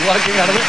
Igual que Gardel.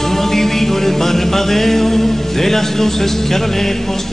Yo adivino el parpadeo de las luces que a lo lejos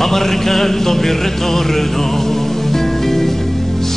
va marcando mi retorno.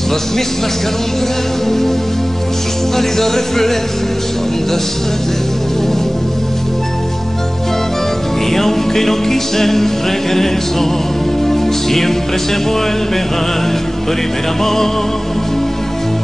Las mismas que alumbraron con sus pálidos reflejos ondas de Y aunque no quise el regreso, siempre se vuelve al primer amor.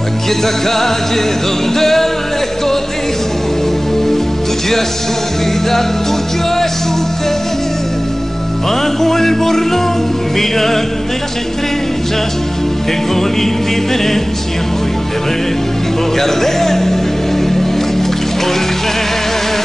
Aquí esta calle donde el eco dijo Tuya es su vida, tuyo es su querer Bajo el borlón mirar de las estrellas que con indiferencia te vengo. Gardel Volver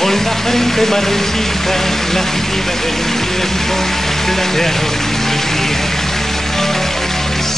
con la frente marchita, las nieves del tiempo platearon mi piel.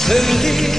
Sentir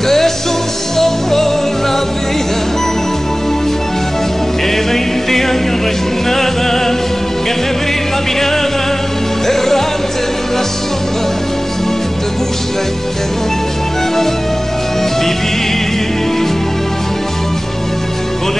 que es un soplo la vida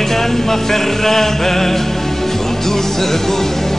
el alma aferrada, Con dulce recuerdo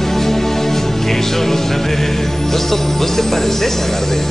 que solo vez. ¿Vos, te pareces a Gardel?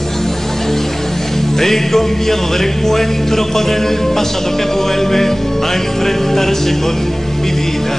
Tengo miedo del encuentro con el pasado que vuelve a enfrentarse con mi vida.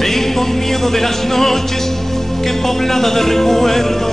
Tengo miedo de las noches que poblada de recuerdo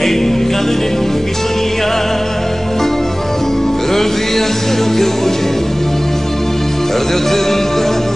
encadenen mi soñar. Pero el viajero que huye, tarde o temprano,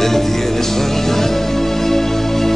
detiene su andar.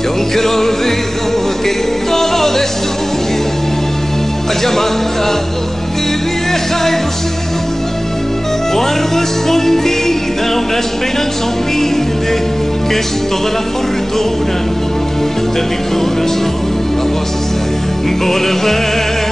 Y aunque el olvido que todo destruye, haya matado mi vieja ilusión, Guardo escondida una esperanza humilde que es toda la fortuna de mi corazón. vamos a Volver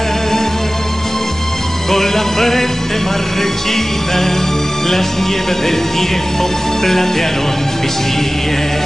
con la frente marchita, las nieves del tiempo platearon mi sien.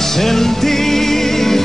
Sentir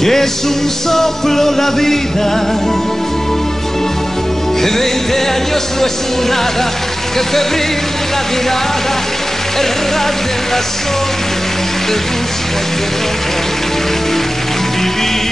que es un soplo la vida, que 20 años no es nada, que febril la mirada, errante en la sombra, te busca y te nombra. Vivir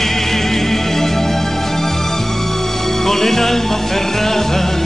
con el alma aferrada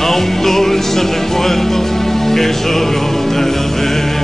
a un dulce recuerdo que solo te la vez.